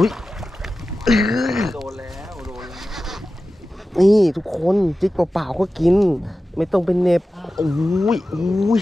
อุ้ยโดนแล้วโดนแล้วนี่ทุกคนจิกเปล่าๆก็กิน ไม่ต้องเป็นเหน็บอุ้ยอุ้ย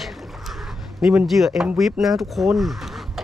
นี่มันเหยื่อเอ็มวิปนะทุกคน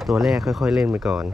ตัวแรกค่อย ๆเล่นไปก่อน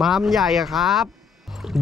ปลามใหญ่อะครับ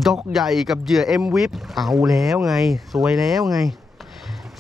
ดอกใหญ่กับเหยื่อเอ็มวิปเอาแล้วไง สวยแล้วไง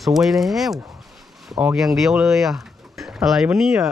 สวยแล้ว ออกอย่างเดียวเลยอะอะไรวะเนี่ย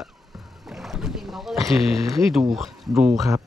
คือดูดูครับ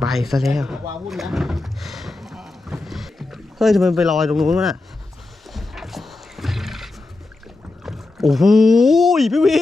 ไปซะแล้ว วางหุ้นนะเฮ้ยทำไมมันไปลอยตรงนู้นวะน่ะโอ้โหพี่วี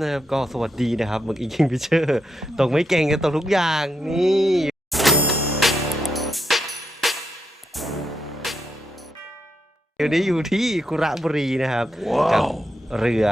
นะครับก็สวัสดีนะครับเมื่อกี้คิงพิเชอร์ตกไม่เก่งกันตกทุกอย่างนี่เดี๋ยวนี้อยู่ที่คุระบุรีนะครับ กับเรือ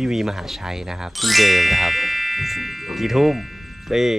พี่วีมหาชัยนะครับ ที่เดิมนะครับกี่ทุ่มนี่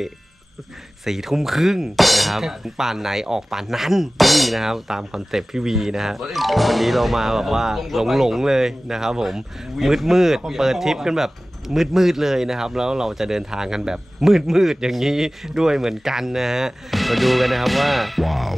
สี่ทุ่มครึ่งนะครับป่านไหนออกป่านนั้นนี่นะครับ ตามคอนเซปต์พี่วีนะฮะวันนี้เรามาแบบว่าหลงๆเลยนะครับ ผมมืดมืดๆเปิดทริปกันแบบ มืดมืดๆเลยนะครับ แล้วเราจะเดินทางกันแบบมืดมืดๆอย่างนี้ด้วยเหมือนกันนะฮะมาดูกันนะครับว่า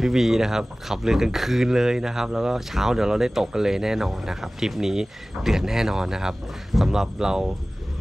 พี่วีนะครับขับเรือกลางคืนเลยนะครับ แล้วก็เช้าเดี๋ยวเราได้ตกกันเลยแน่นอนนะครับทริปนี้เดือดแน่นอนนะครับสำหรับเรา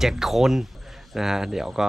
เจ็ดคนนะฮะเดี๋ยวก็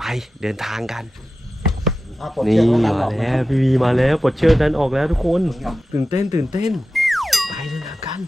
ไปเดินทางกันอะปลดนี่เชือกมาแล้วแล้วพี่วีมาแล้วปลดเชือกนั้นออกแล้วทุกคน ตื่นเต้นตื่นเต้นไปเดินทางกัน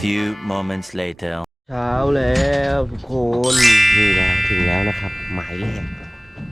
few moments later. เช้าแล้วทุกคนนี่นะถึงแล้วนะครับ หมายแรก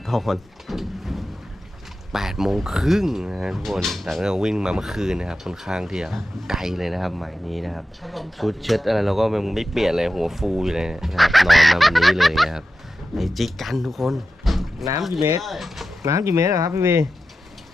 ตอนแปดโมงครึ่งนะฮะทุกคนหลังจากเราวิ่งมาเมื่อคืนนะครับค่อนข้างที่จะไกลเลยนะครับ หมายนี้นะครับ ชุดเชิ้ตอะไรเราก็ยังไม่เปลี่ยนเลยหัวฟูอยู่เลยนะครับนอนมาวันนี้เลยนะครับไปจิกกันทุกคน น้ำกี่เมตร น้ำกี่เมตรอะครับพี่เว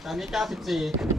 ตอนนี้ 94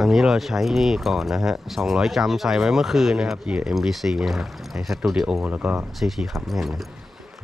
อันนี้เราใช้นี่ก่อนนะฮะ 200 กรัมใส่ไว้เมื่อคืนนะครับเหยื่อ MBC นะครับใช้สตูดิโอแล้วก็ CT ขับแม่นนะ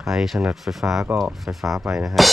ใครถนัดไฟฟ้าก็ไฟฟ้าไปนะฮะ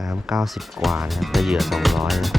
น้ำ 90 กว่านะครับแต่เหยื่อ 200 นะ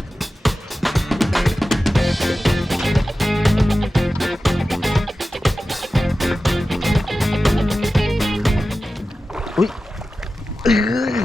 อุ้ย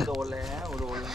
โดนแล้ว โดนแล้ว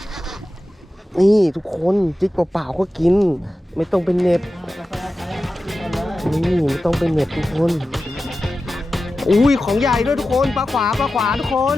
นี่ทุกคน จิกเปล่าๆก็กิน ไม่ต้องเป็นเหน็บนี่ไม่ต้องเป็นเหน็บทุกคนอุ้ยของใหญ่ด้วยทุกคนปลาขวาปลาขวาทุกคน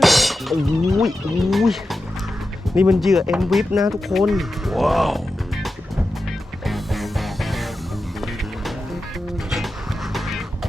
อุ้ยอุ้ยนี่มันเหยื่อเอ็มวิปนะทุกคน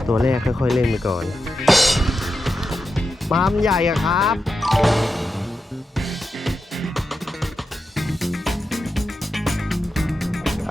ตัวแรกค่อยๆเล่นไปก่อนปลามใหญ่อะครับ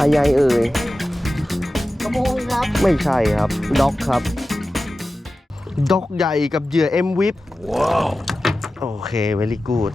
อะไรเอ่ยกระโมงครับ ไม่ใช่ครับ ด็อกครับ ด็อกใหญ่กับเหยื่อเอ็มวิปว้าวโอเค very good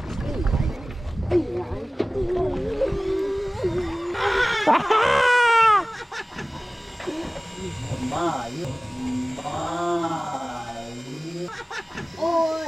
บ้าเยี่ยบ้าโอ้ย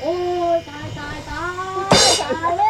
โอ้ย ตายตายตายตายแล้วโ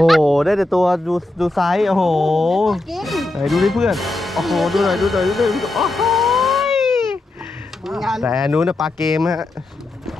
อ้โห ได้แต่ตัวดูดูไซส์ โอ้โห กินไหนดูดิเพื่อน โอ้โห ดูหน่อยดูหน่อยดูหน่อยโอ้โหยงานแต่อันนู้นนะปลาเกมฮะ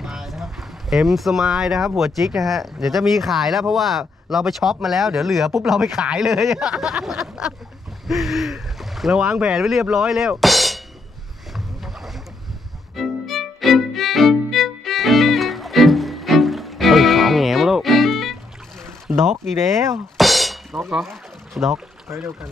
มานะครับเอ็มสมายนะครับ หัวจิกนะฮะ เดี๋ยวจะมีขายแล้วเพราะว่าเราไปช็อปมาแล้ว เดี๋ยวเหลือปุ๊บเราไปขายเลย เราวางแผนไว้เรียบร้อยแล้ว ด็อกอีกแล้วน็อกเหรอด็อกไปเดียวกัน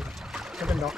ก็เป็นด็อก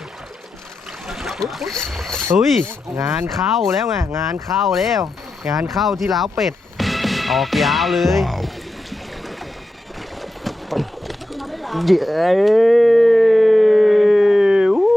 เฮ้ยงานเข้าแล้วไงงานเข้าแล้ว งานเข้าที่ล้าวเป็ด ออกยาวเลยเย้วู้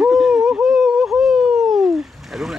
ฮู้ฮู้ฮู้ถ่ายรูปไหน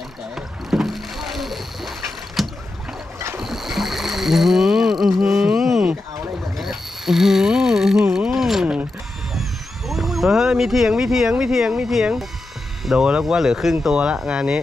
อื้อหืออื้อหือ จะเอาอะไรแบบนี้ อื้อหืออื้อหือ เฮ้ยมีเถียงมีเถียงมีเถียงมีเถียง โดนแล้วกูว่าเหลือครึ่งตัวละงานนี้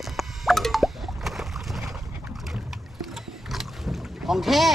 ของแท้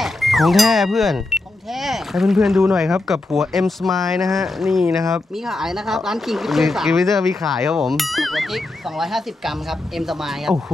ของแท้เพื่อน ของแท้แท้ให้เพื่อนๆดูหน่อยครับกับหัว M Smile นะฮะ นี่นะครับมีขายนะครับ ร้านคิงฟิชเชมีอร์สามกิวิเตอร์มีขายครับผมหัวจิ๊ก250 กรัมครับเอ็มสมายครับ โอ้โห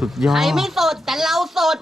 สุดยอดใครไม่สดแต่เราสด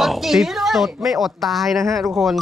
สดจีติดด้วยสดไม่อดตายนะฮะทุกคน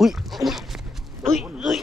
อุ้ยอุ้ยอุ้ย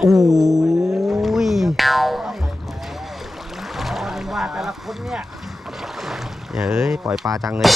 โอ้ยว่าแต่ละคนเนี่ยเอ้ยปล่อยปลาจังเลย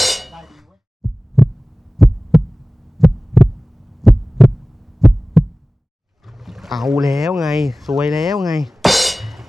เอาแล้วไง สวยแล้วไง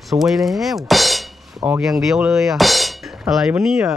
สวยแล้ว ออกอย่างเดียวเลยอะ อะไรวะเนี่ย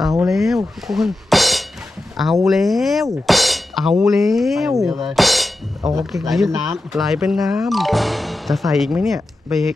เอาแล้วทุกคน เอาแล้ว เอาแล้วออกอย่างไหลเป็นน้ำ ไหลเป็นน้ำ จะใส่อีกไหมเนี่ยเบรก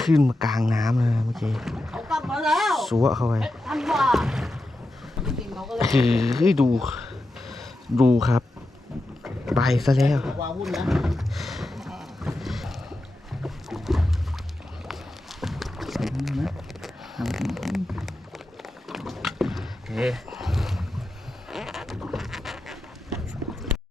ขึ้นมากลางน้ำเลยเมื่อกี้เขากลับมาแล้วสัวเข้าไป ทันว่าคือดู ดูครับ ไปซะแล้ว วาวุ่นนะ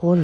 คน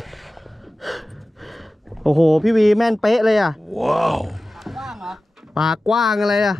โอ้โห พี่วีแม่นเป๊ะเลยอะว่างเหรอปากกว้างอะไรอะ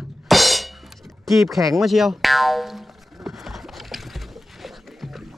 กีบแข็งมาเชียว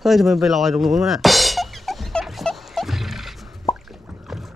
เฮ้ยทำไมมันไปลอยตรงนู้นวะน่ะ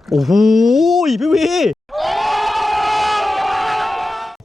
โอ้โหพี่วี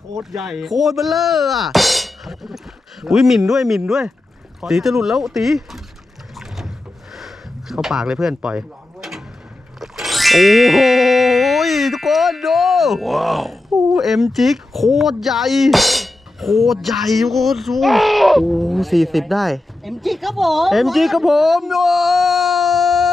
โคตร ใหญ่โคตรเบลเลอร์อะอุ้ยหมิ่นด้วยหมิ่นด้วย ตีจะหลุดแล้วตี เข้าปากเลยเพื่อนปล่อย โอ้โหทุกคนดูว้าวโอ้เอ็มจิกโคตรใหญ่โคตรใหญ่โคตรสูงโอ้สี่สิบได้เอ็มจิครับผมเอ็มจิครับผมโอ้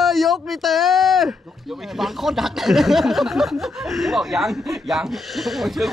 ยยกนี่เต้บางโคตรดักบอกยังยังเชื่อ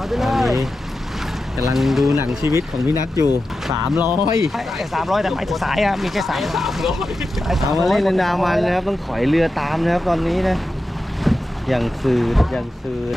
กูอีกกำลังดูหนังชีวิตของพี่นัทอยู่สามร้อยแต่สามร้อยแต่ไปถึงสายอะมีแค่สายเอามาเล่นในนามันนะครับ ต้องถอยเรือตามนะครับตอนนี้นะ อย่างสืดอย่างสืด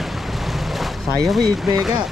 ใส่เข้าไปอีกเบรกอะ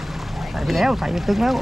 ใส่ไปแล้วใส่ไปตึงแล้ว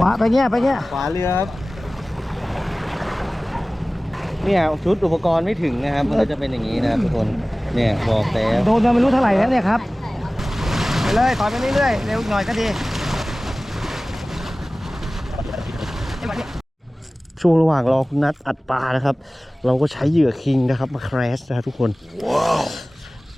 วะไปเงี้ยไปเงี้ยขวาเรือครับเนี่ยชุดอุปกรณ์ไม่ถึงนะครับ มันก็จะเป็นอย่างนี้นะครับทุกคน เนี่ยบอกแล้วโดนมาไม่รู้เท่าไหร่แล้วเนี่ยครับไปเลยถอยไปเรื่อยๆเร็วหน่อยก็ดีช่วงระหว่างรอคุณนัทอัดปลานะครับ เราก็ใช้เหยื่อคิงนะครับ มาแครสนะครับทุกคน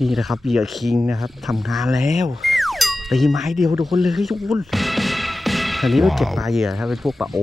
นี่นะครับเหยื่อคิงนะครับทำงานแล้วตีไม้เดียวโดนเลยทุกคนอันนี้เราเก็บปลาเหยื่อครับเป็นพวกปลาโอ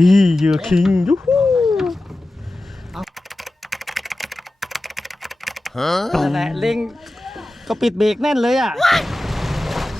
ที่เหยื่อคิงยูฮูนั่นแหละเล็งก็ปิดเบรกแน่นเลยอะ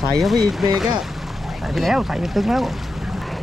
ใส่เข้าไปอีกเบรกอะใส่ไปแล้วใส่ไปตึงแล้ว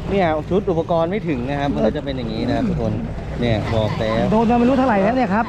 เนี่ยชุดอุปกรณ์ไม่ถึงนะครับ มันก็จะเป็นอย่างนี้นะครับทุกคน เนี่ยบอกแล้วโดนมาไม่รู้เท่าไหร่แล้วเนี่ยครับ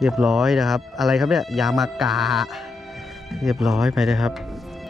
เรียบร้อยนะครับ อะไรครับเนี่ยยามากา เรียบร้อยไปเลยครับ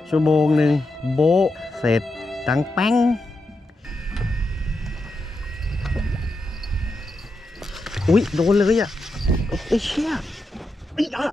ชั่วโมงหนึ่งโบะเสร็จดังแป้ง อุ๊ยโดนเลยอะไอ้เชี่ยไอ้อะ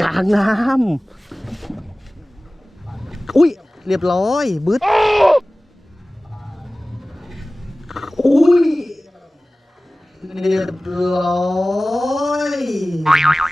กลางน้ำอุ๊ยเรียบร้อยบึดอุ๊ยเรียบร้อย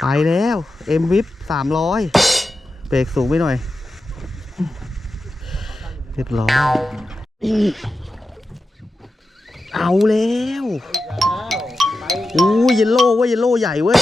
ไปแล้วเอ็มวิปสามร้อยเบรกสูงไปหน่อย เรียบร้อย เอาแล้วอู้เยลโล่เว้ยเยลโล่ใหญ่เว้ย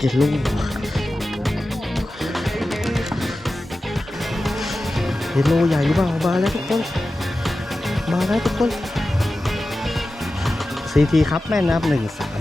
เยลโล่เฮโลใหญ่หรือเปล่ามาแล้วทุกคนมาแล้วทุกคนซีทีครับแม่นับหนึ่งสาม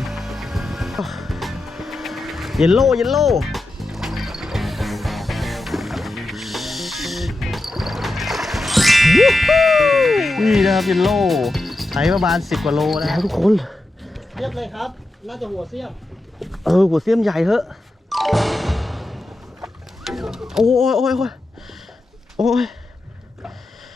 เยลโล่เยลโล่ นี่นะครับเยลโล่ไซส์ประมาณ 10กว่าโลนะครับทุกคน เรียบเลยครับ น่าจะหัวเสี้ยม เออ หัวเสี้ยมใหญ่เหอะ โอ้ยโอ้ยโอ้ยโอ้ย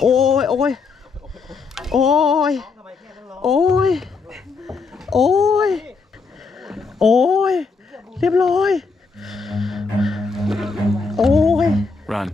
โอ้ยโอ้ยโอ้ยโอ้ยโอ้ยโอ้ยเรียบร้อย โอ้ย Run.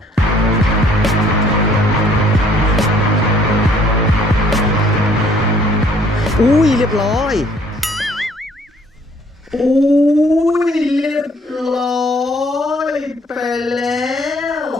อุ้ยเรียบร้อยอุ้ยเรียบร้อยไปแล้ว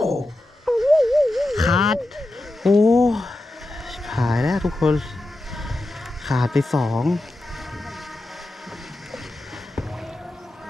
ขาด โอ้หายแล้วทุกคน ขาดไปสอง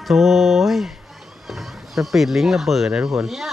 โอ้ยสปีดลิงก์ระเบิดนะทุกคน เนี่ย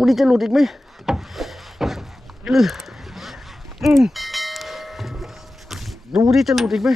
ดูนี่จะหลุดอีกไหมอื้ออืมดูนี่จะหลุดอีกไหม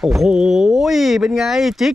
โอ้โห เป็นไง จิก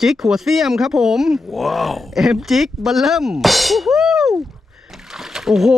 จิกหัวเสียมครับผม ว้าว เอ็มจิกบัลเริ่มวู้ฮู้โอ้โห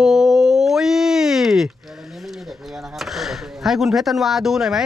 เรือลำนี้ไม่มีเด็กเรือนะครับช่วยเหลือตัวเองให้คุณเพชรธันวาดูหน่อยไหม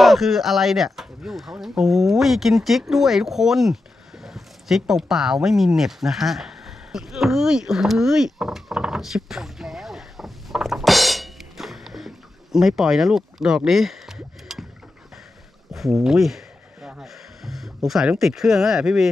ว่าคืออะไรเนี่ยเดี๋ ยวยุ่งเขาเลยโอ้ยกินจิกด้วยทุกคน จิกเปล่าๆไม่มีเน็ตนะฮะเอ้ยเอ้ยชิบไม่ปล่อยนะลูกดอกนี้โอ้ยสงสัยต้องติดเครื่องแล้วแหละพี่วี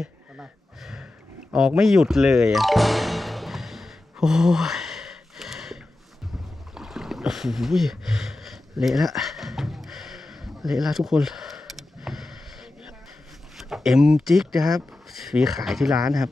ออกไม่หยุดเลยโอ้ยโอ้โหเละละเละละทุกคน เอ็มจิกนะครับมีขายที่ร้านนะครับ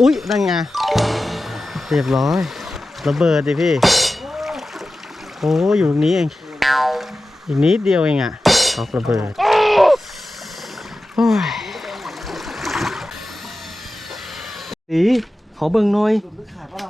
อุ้ยนั่นไงเรียบร้อยระเบิดดิพี่ โอ้อยู่ตรงนี้เอง อีกนิดเดียวเองอะช็อกระเบิดโอ้ยสีขอเบิ่งหน่อยหลุดลึกขาดว่าเรา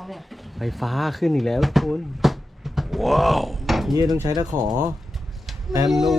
เนี่ย ฟฟ้าขึ้นอีกแล้วทุกคนว้าวเฮียต้องใช้ตะขอแอมโอ้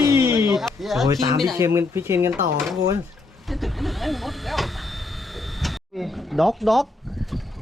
ยโอ้ยตามพี่เคนกันพี่เคนกันต่อทุกคนด็อกด็อก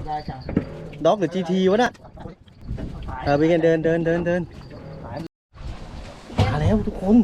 ได้จังด็อกหรือ GT วะน่ะเออพี่เคนเดินเดินเดินเดินมาแล้วทุกคน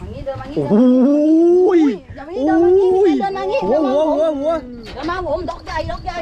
มางี้เดินมางี้โอ้เดินยอย่ามานี่เดินมางี้โอ้เดินมางี้หัวหัวหัวหัวเดินมาผมดอกใหญ่ดอกใหญ่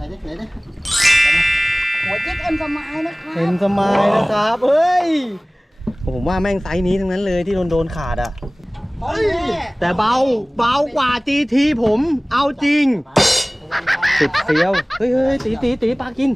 ไหนดิไหนดิหัวจิ๊กเอ็มสมายนะครับเป็นสมายนะครับเฮ้ยผมว่าแม่งไซส์นี้ทั้งนั้นเลยที่โดนโดนขาดอะแต่เบาเบากว่า GT ผมเอาจริงสุดเฟี้ยวเฮ้ยเฮ้ยตีตีตีปลากิน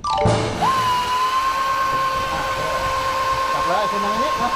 จับเลยเป็นอย่างนี้ครับ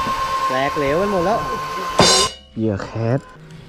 แหลกเหลวกันหมดแล้วเหยื่อแคท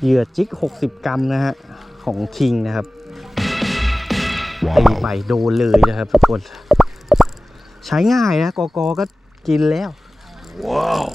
เหยื่อจิก 60 กรัมนะฮะของคิงนะครับ ตีไปโดนเลยนะครับทุกคน ใช้ง่ายนะกอกอก็กินแล้ว ว้าว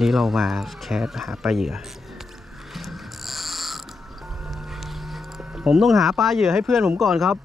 นี่เรามาแคสหาปลาเหยื่อ ผมต้องหาปลาเหยื่อให้เพื่อนผมก่อนครับ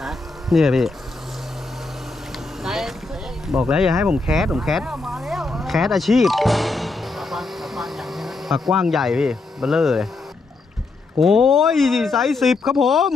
นะเนี่ยพี่ไหนบอกแล้วอย่าให้ผมแคสผมแคสมาแล้วแคสอาชีพปลาปังปลาปังอย่างนี้นะปากกว้างใหญ่พี่เบลเลอร์เลย โอ้ยไซส์สิบครับผม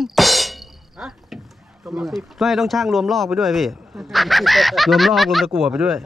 ตัวมาสิบไม่ต้องช่างรวมลอกไปด้วยพี่ รวมลอกรวมตะกั่วไปด้วย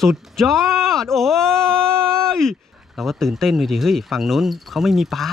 สุดยอด โอ้ย เราก็ตื่นเต้นเลยดิ เฮ้ย ฝั่งนู้นเขาไม่มีปลา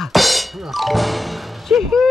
ชิฮิ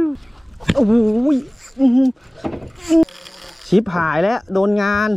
วโอ้โหยอื้อหือชิบหายแล้ว โดนงาน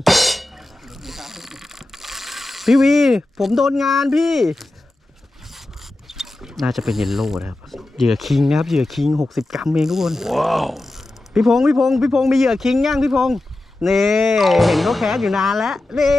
พี่วี ผมโดนงานพี่ น่าจะเป็นเยลโล่นะครับเหยื่อคิงนะครับเหยื่อคิง 60 กรัมเองทุกคนพี่พงษ์พี่พงษ์พี่พงษ์มีเหยื่อคิงย่างพี่พงษ์นี่เห็นเขาแคสอยู่นานแล้วนี่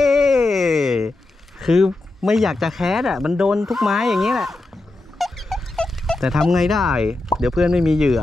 คือไม่อยากจะแคสอะ มันโดนทุกไม้อย่างนี้แหละ แต่ทำไงได้ เดี๋ยวเพื่อนไม่มีเหยื่อ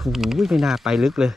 โอ้โหไม่น่าไปลึกเลย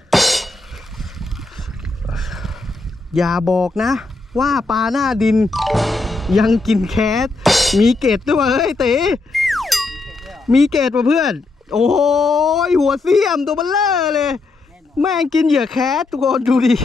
อย่าบอกนะ ว่าปลาหน้าดินยังกินแคส มีเกตด้วยเฮ้ยเต๋มีเกตป่ะเพื่อน โอ้ยหัวเสียมตัวเบลเลอร์เลย แม่งกินเหยื่อแคสทุกคนดูดิ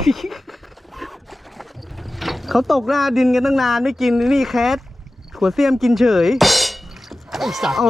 เขาตกหน้าดินกันตั้งนานไม่กินนี่แคสหัวเสียมกินเฉยไอ้สัตว์เอ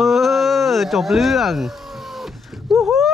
อ จบเรื่องวู้ฮู้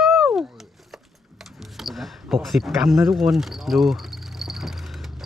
หกสิบกรัมนะทุกคนดู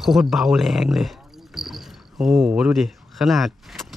โคตรเบาแรงเลย โอ้โห ดูดิ ขนาด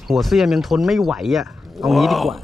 หัวเสียมยังทนไม่ไหวอะ เอางี้ดีกว่า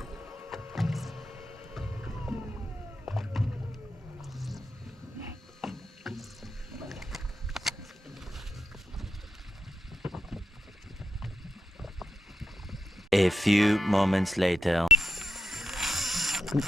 A few moments later.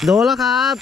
โดนแล้วครับ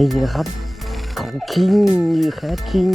นี่นะครับ ของคิงยีแคทคิง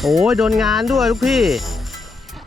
โอ้ยโดนงานด้วยลูกพี่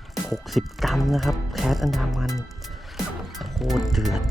60 กรัมนะครับ แคทอันดามันโคตรเดือด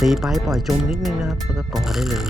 ตีไปปล่อยจมนิดนึงนะครับ แล้วก็กอได้เลย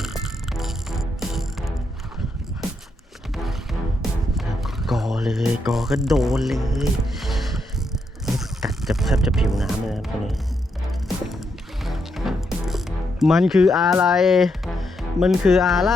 แล้วก็กอเลยกอก็โดนเลย กัดจะแทบจะผิวน้ำเลยนะครับตัวนี้ มันคืออะไร มันคืออะไร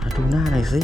มาดูหน้าหน่อยสิ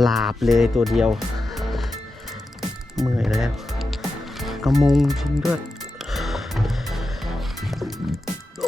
หลาบเลยตัวเดียว เมื่อยแล้ว กระมงจริงด้วย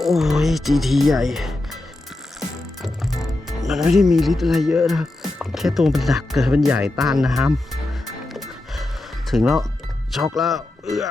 โอ้ย GT ใหญ่ มันไม่ได้มีฤทธิ์อะไรเยอะนะ แค่ตัวมันหนักเกินมันใหญ่ต้านน้ำถึงแล้วช็อกแล้วอ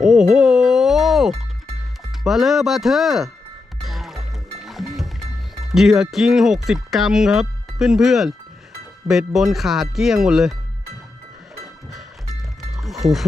โอ้โหบาเลอร์บาเทอร์เหยื่อกิ้ง60 กรัมครับ เพื่อนๆ เบ็ดบนขาดเกี้ยงหมดเลยโอ้โห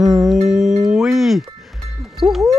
วู้ฮู้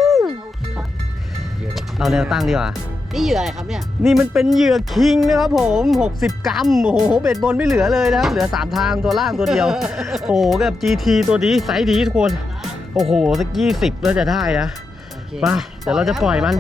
เอาแนวตั้งดีกว่า นี่เหยื่ออะไรครับเนี่ย นี่มันเป็นเหยื่อคิงนะครับผม 60 กรัม โอ้โห เบ็ดบนไม่เหลือเลยนะครับ เหลือ 3 ทางตัวล่างตัวเดียว โอ้โหกับ GT ตัวดีไซส์ดีทุกคน โอ้โห สักยี่สิบแล้วจะได้นะไปเดี๋ยวเราจะปล่อยมัน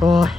โอ้ย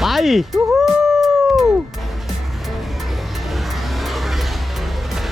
ไปวู้ฮู้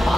ไป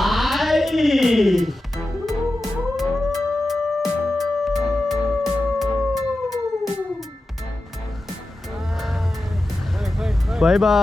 บายบา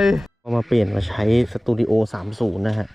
ยเอามาเปลี่ยนมาใช้สตูดิโอ30 นะฮะ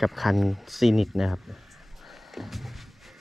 กับคันซีนิตนะครับ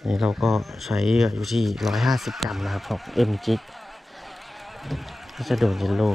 นี่เราก็ใช้อยู่ที่ 150 กรัมนะครับของ M จิกก็จะโดนเยลโล่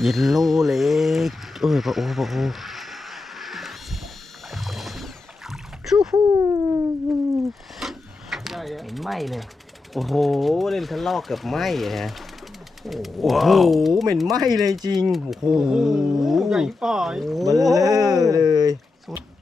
เยลโล่เล็ก เอ้ยปะโอ้ปะโอ้ชูฮูเห็นไหมเลย โอ้โห เล่นทะลอกเกือบไหมนะ โอ้โหเหม็นไหมเลยจริง โอ้โหใหญ่ป่อยเบลเลอร์เลย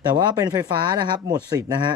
แต่ว่าเป็นไฟฟ้านะครับ หมดสิทธิ์นะฮะ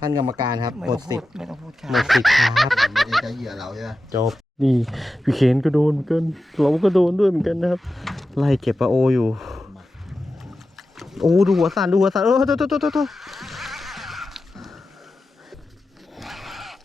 ท่านกรรมการครับ หมดสิทธิ์ไม่ต้องพูดค่ะหมดสิทธิ์ครับไม่ได้ใช้เหยื่อเราใช่ไหมจบนี่พี่เคนก็โดนเหมือนกันเราก็โดนด้วยเหมือนกันนะครับ ไล่เก็บปลาโออยู่ โอ้ดูหัวสั่นดูหัวสั่นเออโตโตโตโตโต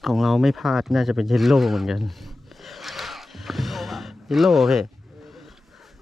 ของเราไม่พลาดน่าจะเป็นเยลโล่เหมือนกันเยลโลเพ่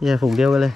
เนี่ยฝูงเดียวกันเลย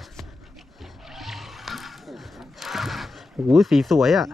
โอ้โหสีสวยอะ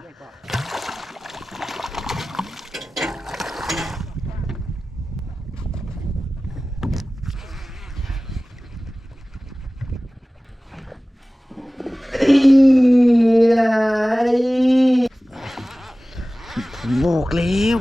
บอกแล้ว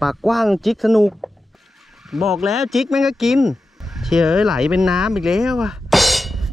ปากกว้างจิกสนุก บอกแล้วจิกแม่งก็กินเฉยไหลเป็นน้ำอีกแล้วอะ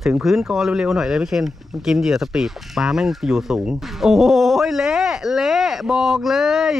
ถึงพื้นกอเร็วๆหน่อยเลยพี่เคนมันกินเหยื่อสปีดปลาแม่งอยู่สูง โอ้ยเละเละบอกเลย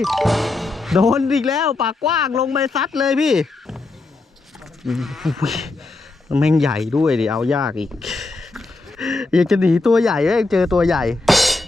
โดนอีกแล้วปากกว้างลงไปซัดเลยพี่อุ้ยแม่งใหญ่ด้วยดิเอายากอีกอยากจะหนีตัวใหญ่แม่งเจอตัวใหญ่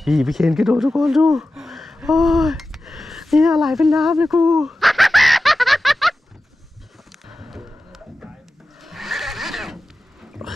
พี่พี่เคนกระโดดทุกคนดูโอ้ยนี่อะไรเป็นน้ำเลยกู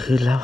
ขึ้นแล้ว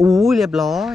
อู้ยเรียบร้อย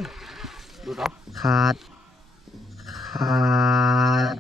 ดูเนาะขาด ขาด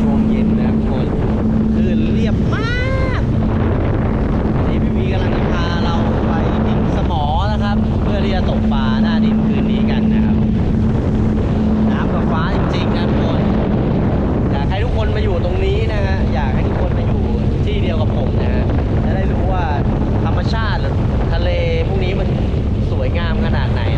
ช่วงเย็นนะครับทุกคนคลื่นเรียบมากวันนี้พี่วีกำลังจะพาเราไปทิ้งสมอนะครับ เพื่อที่จะ ต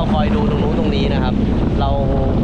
เราคอยดูตรงนู้นตรงนี้นะครับ เรา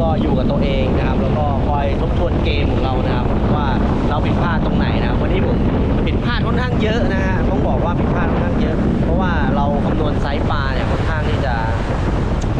ก็อยู่กับตัวเองนะครับ แล้วก็คอยทบทวนเกมของเรานะครับ ว่าเราผิดพลาดตรงไหนนะครับวันนี้ผมผิดพลาดค่อนข้างเยอะนะฮะต้องบอกว่าผิดพลาดค่อนข้างเยอะ เพราะว่าเราคำนวณไซส์ปลาเนี่ยค่อนข้างที่จะ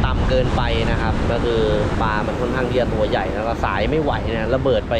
ต่ำเกินไปนะครับ ก็คือปลามันค่อนข้างที่จะตัวใหญ่แล้วก็สายไม่ไหวนะระเบิดไป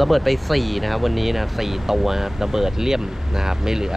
ระเบิดไปสี่นะครับวันนี้นะครับสี่ตัวนะครับระเบิดเลี่ยมนะครับไม่เหลือ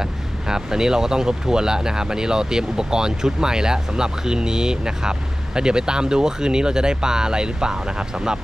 ครับตอนนี้เราก็ต้องทบทวนแล้วนะครับวันนี้เราเตรียมอุปกรณ์ชุดใหม่แล้วสำหรับคืนนี้นะครับแล้วเดี๋ยวไปตามดูว่าคืนนี้เราจะได้ปลาอะไรหรือเปล่านะครับสำหรับ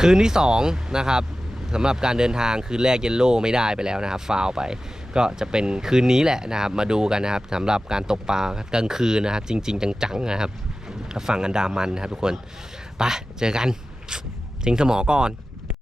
คืนที่สองนะครับสำหรับการเดินทางคืนแรกเยลโล่ไม่ได้ไปแล้วนะครับฟาวไป ก็จะเป็นคืนนี้แหละนะครับ มาดูกันนะครับสำหรับการตกปลากลางคืนนะครับ จริง ๆ จังๆนะครับฝั่งอันดามันนะครับทุกคนไปเจอกันทิ้งสมอก่อน